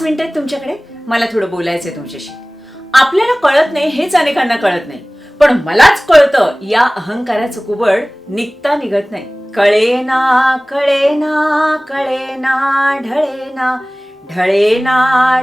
पाच मिनिटं आहेत तुमच्याकडे? मला थोडं बोलायचंय तुमच्याशी. आपल्याला कळत नाही हेच अनेकांना कळत नाही. पण मलाच कळतं या अहंकाराचं कुबड निघता निघत नाही. कळेना कळेना कळेना ढळेना ढळेना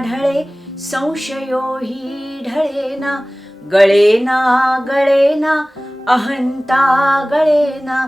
ढळे. संशयो गळे ढळेना गळेना गळेना अहंता गळेना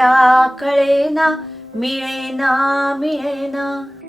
आ कळेना मिळेना मिळेना.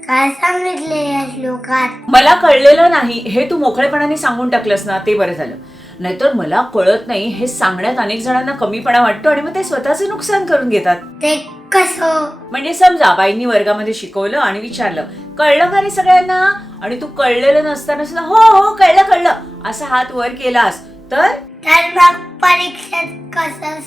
काय सांगितले या श्लोकात? मला कळलेलं नाही. हे तू मोकळेपणाने सांगून टाकलंस ना ते बरं झालं. नाहीतर मला कळत नाही हे सांगण्यात अनेक जणांना कमीपणा वाटतो आणि मग ते स्वतःचे नुकसान करून घेतात. ते कसं? म्हणजे समजा बाईंनी वर्गामध्ये शिकवलं आणि विचारलं कळलं का रे सगळ्यांना? आणि तू कळलेलं नसताना सुद्धा हो हो कळलं कळलं. असा हात वर केलास तर? तर मग परीक्षेत कसं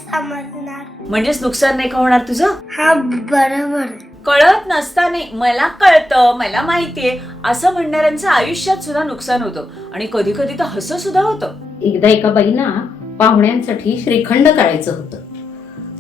समजणार? म्हणजेच नुकसान नाही का होणार तुझं? हा बरोबर. कळत नसताना मला कळतं मला माहितीये असं म्हणणाऱ्यांचं आयुष्यात सुद्धा नुकसान होतं. आणि कधी कधी तर हसं सुद्धा होतं. एकदा एका बाईना पाहुण्यांसाठी श्रीखंड करायचं होतं.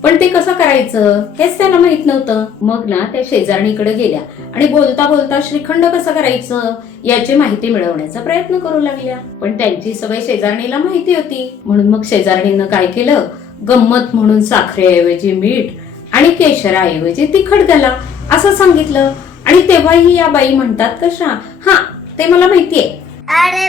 पण ते कसं करायचं? हेच त्यांना माहीत नव्हतं. मग ना त्या शेजारणीकडे गेल्या आणि बोलता बोलता श्रीखंड कसं करायचं? याची माहिती मिळवण्याचा प्रयत्न करू लागल्या. पण त्यांची सवय शेजारणीला माहिती होती. म्हणून मग शेजारणीनं काय केलं? गंमत म्हणून साखरेऐवजी मीठ आणि केशराऐवजी तिखट घाला. असं सांगितलं. आणि तेव्हाही या बाई म्हणतात कशा? हा ते मला माहितीये. अरे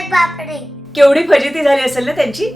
बापरे. केवढी फजिती झाली असेल ना त्यांची?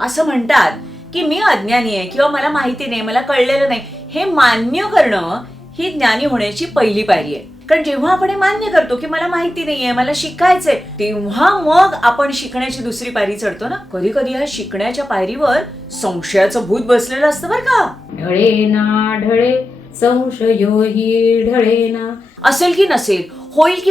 असं म्हणतात की मी अज्ञानी आहे किंवा मला माहिती नाही मला कळलेलं नाही. हे मान्य करणं ही ज्ञानी होण्याची पहिली पायरी आहे. कारण जेव्हा आपण हे मान्य करतो की मला माहिती नाहीये मला शिकायचंय तेव्हा मग आपण शिकण्याची दुसरी पायरी चढतो ना? कधी कधी ह्या शिकण्याच्या पायरीवर संशयाचं भूत बसलेलं असतं बरं का. ढळे ना ढळे संशयो हि ढळे ना असेल की नसेल होईल की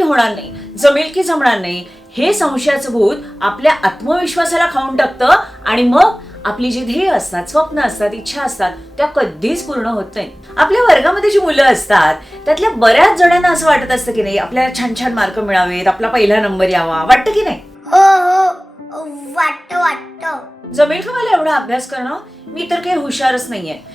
होणार नाही जमेल की जमणार नाही हे संशयाचं भूत आपल्या आत्मविश्वासाला खाऊन टाकतं आणि मग आपली जी ध्येय असतात स्वप्न असतात इच्छा असतात त्या कधीच पूर्ण होत नाही आपल्या वर्गामध्ये जी मुलं असतात त्यातल्या बऱ्याच जणांना असं वाटत असतं की नाही आपल्याला छान छान मार्क मिळावेत आपला पहिला नंबर यावा. वाटतं की नाही? हो हो वाटत वाटत. जमेल का? एवढा अभ्यास करणं मी तर काही हुशारच नाहीये.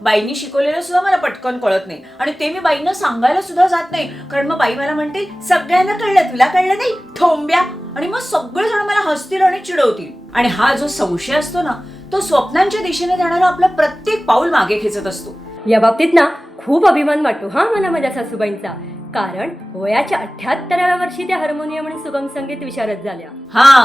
बाईंनी शिकवलेलं सुद्धा मला पटकन कळत नाही. आणि ते मी बाईंना सांगायला सुद्धा जात नाही. कारण मग बाई मला म्हणते सगळ्यांना कळलं तुला कळलं नाही? थोंब्या. आणि मग सगळेजण मला हसतील आणि चिडवतील. आणि हा जो संशय असतो ना तो स्वप्नांच्या दिशेने जाणारा आपलं प्रत्येक पाऊल मागे खेचत असतो. या बाबतीत ना खूप अभिमान वाटतो हा मला माझ्या सासूबाईंचा. कारण वयाच्या अठ्याहत्तराव्या वर्षी त्या हार्मोनियम आणि सुगम संगीत विशारद झाल्या. हा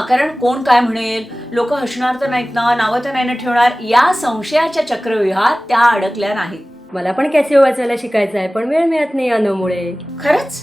कारण कोण काय म्हणेल? लोक हसणार तर नाहीत ना नावं तर नाही ना ठेवणार. या संशयाच्या चक्रव्यूहात त्या अडकल्या नाहीत. मला पण कॅसिओ वाजवायला शिकायचं आहे पण वेळ मिळत नाही अनमुळे खरंच?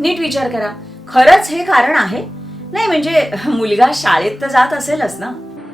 नीट विचार करा. खरंच हे कारण आहे? नाही म्हणजे मुलगा शाळेत तर जात असेलच ना.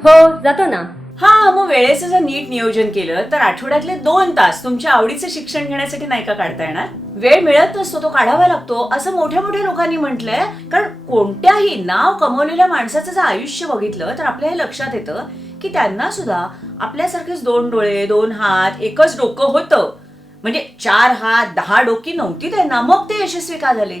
हो जातो ना. हा मग वेळेचं जर नीट नियोजन केलं तर आठवड्यातले दोन तास तुमच्या आवडीचं शिक्षण घेण्यासाठी नाही का काढता येणार? वेळ मिळत नसतो तो काढावा लागतो असं मोठ्या मोठ्या लोकांनी म्हटलंय. कारण कोणत्याही नाव कमवलेल्या माणसाचं जर आयुष्य बघितलं तर आपल्या हे लक्षात येतं की त्यांना सुद्धा आपल्यासारखेच दोन डोळे दोन हात एकच डोकं होतं. म्हणजे चार हात दहा डोकी नव्हती त्यांना मग ते यशस्वी का झाले?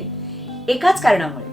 एकाच कारणामुळे.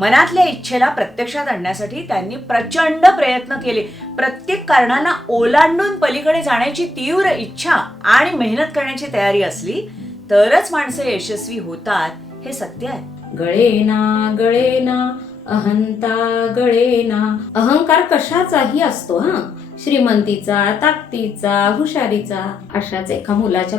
मनातल्या इच्छेला प्रत्यक्षात आणण्यासाठी त्यांनी प्रचंड प्रयत्न केले. प्रत्येक कारणांना ओलांडून पलीकडे जाण्याची तीव्र इच्छा आणि मेहनत करण्याची तयारी असली तरच माणसं यशस्वी होतात हे सत्य आहे. गळेना गळेना अहंता गळेना. अहंकार कशाचाही असतो हा? श्रीमंतीचा ताकदीचा हुशारीचा. अशाच एका मुलाच्या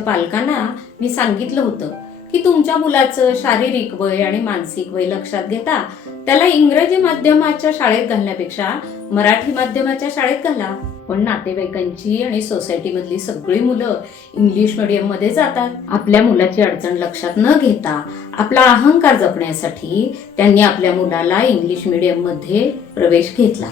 पालकांना मी सांगितलं होतं. की तुमच्या मुलाचं शारीरिक वय आणि मानसिक वय लक्षात घेता त्याला इंग्रजी माध्यमाच्या शाळेत घालण्यापेक्षा मराठी माध्यमाच्या शाळेत घाला. पण नातेवाईकांची आणि सोसायटीमधली सगळी मुलं इंग्लिश मीडियममध्ये जातात. आपल्या मुलाची अडचण लक्षात न घेता आपला अहंकार जपण्यासाठी त्यांनी आपल्या मुलाला इंग्लिश मीडियममध्ये प्रवेश घेतला.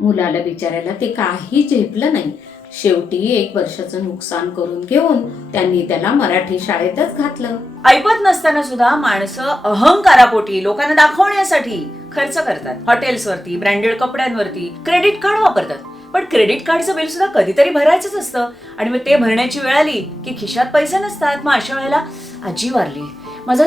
मुलाला बिचारायला ते काही झेपलं नाही. शेवटी एक वर्षाचं नुकसान करून घेऊन त्यांनी त्याला मराठी शाळेतच घातलं. ऐपत नसताना सुद्धा माणसं अहंकारापोटी लोकांना दाखवण्यासाठी खर्च करतात. हॉटेल्सवरती ब्रँडेड कपड्यांवरती क्रेडिट कार्ड वापरतात. पण क्रेडिट कार्डचं बिल सुद्धा कधीतरी भरायचंच असतं. आणि मग ते भरण्याची वेळ आली की खिशात पैसे नसतात. मग अशा वेळेला आजी वारली. माझा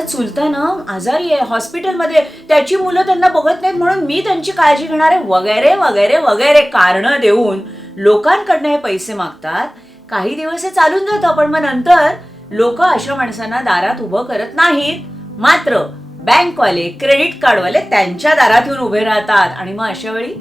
चुलता ना आजारी आहे. हॉस्पिटलमध्ये त्याची मुलं त्यांना बघत नाहीत म्हणून मी त्यांची काळजी घेणार आहे वगैरे वगैरे वगैरे कारण देऊन लोकांकडनं हे पैसे मागतात. काही दिवस हे चालून जातं पण मग नंतर लोक अशा माणसांना दारात उभं करत नाहीत. मात्र बँकवाले क्रेडिट कार्डवाले त्यांच्या दारात येऊन उभे राहतात. आणि मग अशा वेळी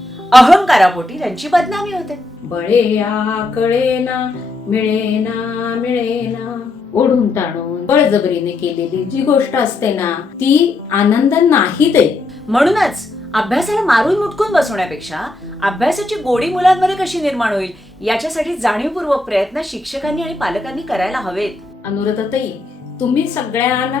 अहंकारापोटी त्यांची बदनामी होते. बळे या कळेना मिळेना मिळेना ओढून ताणून बळजबरीने केलेली जी गोष्ट असते ना ती आनंद नाही देत म्हणूनच अभ्यासाला मारून मुटकून बसवण्यापेक्षा अभ्यासाची गोडी मुलांमध्ये कशी निर्माण होईल याच्यासाठी जाणीवपूर्वक प्रयत्न शिक्षकांनी आणि पालकांनी करायला हवेत. अनुराधाताई तुम्ही सगळ्यांना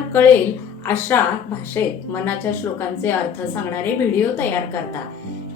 कळेल अशा भाषेत मनाच्या श्लोकांचे अर्थ सांगणारे व्हिडिओ तयार करता.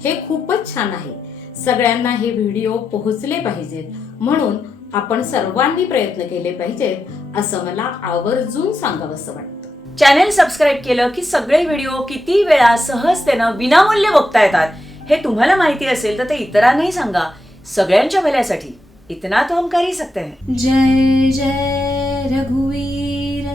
हे खूपच छान आहे. सगळ्यांना हे व्हिडिओ पोहोचले पाहिजेत. म्हणून आपण सर्वांनी प्रयत्न केले पाहिजेत असं मला आवर्जून सांगावंसं वाटतं. चॅनेल सबस्क्राईब केलं की सगळे व्हिडिओ किती वेळा सहजतेनं विनामूल्य बघता येतात हे तुम्हाला माहिती असेल तर ते इतरांनाही सांगा. सगळ्यांच्या भल्यासाठी इतना तो हम कर ही सकते हैं. जय जय रघुवीर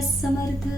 समर्थ.